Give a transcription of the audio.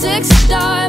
six stars